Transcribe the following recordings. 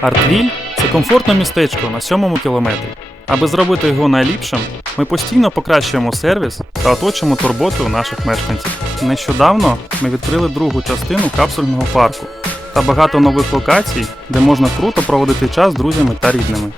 Артвіль це комфортне містечко на сьомому кілометрі. Аби зробити його найліпшим, ми постійно покращуємо сервіс та оточуємо турботою наших мешканців. Нещодавно ми відкрили другу частину капсульного парку та багато нових локацій, де можна круто проводити час з друзями та рідними.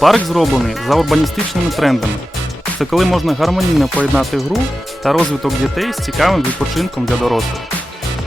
Парк зроблений за урбаністичними трендами. Це коли можна гармонійно поєднати гру та розвиток дітей з цікавим відпочинком для дорослих.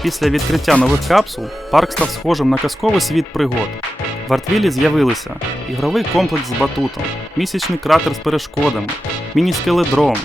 Після відкриття нових капсул парк став схожим на казковий світ пригод. В Артвілі з'явилися ігровий комплекс з батутом, місячний кратер з перешкодами, міні-скеледром,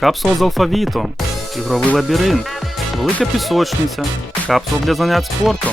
капсула з алфавітом, ігровий лабіринт, велика пісочниця, капсула для занять спортом,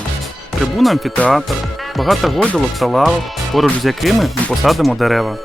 трибуна амфітеатр, багато гойдалок та лавок, поруч з якими ми посадимо дерева.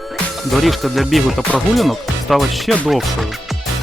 Доріжка для бігу та прогулянок стала ще довшою.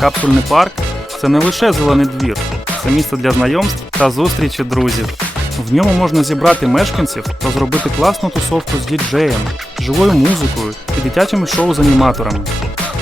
Капсульний парк це не лише зелений двір, це місце для знайомств та зустрічі друзів. В ньому можна зібрати мешканців та зробити класну тусовку з діджеєм, живою музикою і дитячими шоу з аніматорами.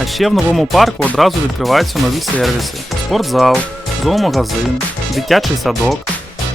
А ще в новому парку одразу відкриваються нові сервіси: спортзал, зоомагазин, дитячий садок,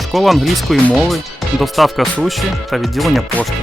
школа англійської мови, доставка суші та відділення пошти.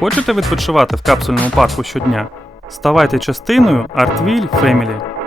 Хочете відпочивати в капсульному парку щодня? Ставайте частиною Artville Family.